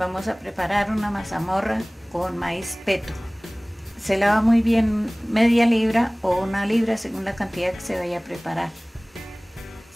vamos a preparar una mazamorra con maíz peto. Se lava muy bien media libra o una libra según la cantidad que se vaya a preparar.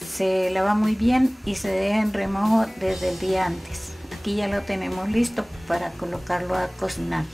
Se lava muy bien y se deja en remojo desde el día antes. Aquí ya lo tenemos listo para colocarlo a cocinar.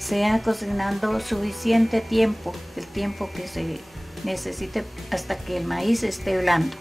Sea cocinando suficiente tiempo, el tiempo que se necesite hasta que el maíz esté blando.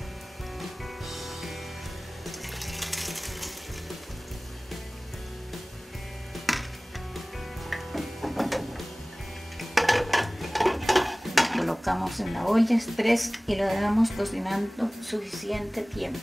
Colocamos en la olla express y lo dejamos cocinando suficiente tiempo.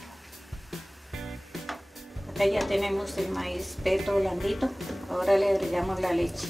Acá ya tenemos el maíz peto blandito, ahora le agregamos la leche.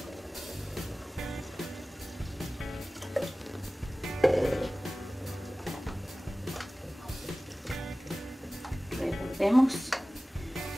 Revolvemos,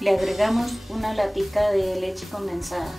le agregamos una latica de leche condensada.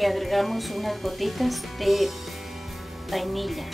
Le agregamos unas gotitas de vainilla.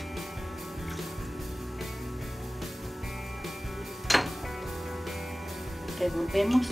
Revolvemos.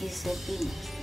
Y servimos.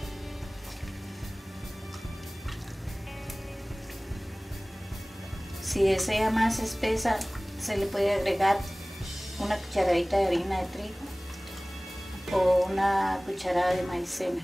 Si desea más espesa, se le puede agregar una cucharadita de harina de trigo o una cucharada de maicena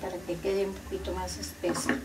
para que quede un poquito más espesa.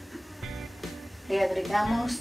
Le agregamos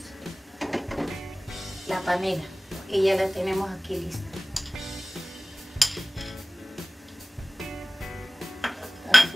la panela y ya la tenemos aquí lista.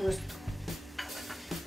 Gusto.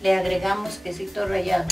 Le agregamos quesito rallado.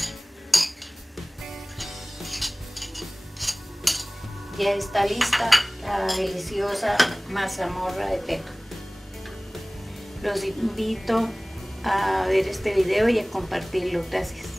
Ya está lista la deliciosa mazamorra de peto. Los invito a ver este video y a compartirlo. Gracias.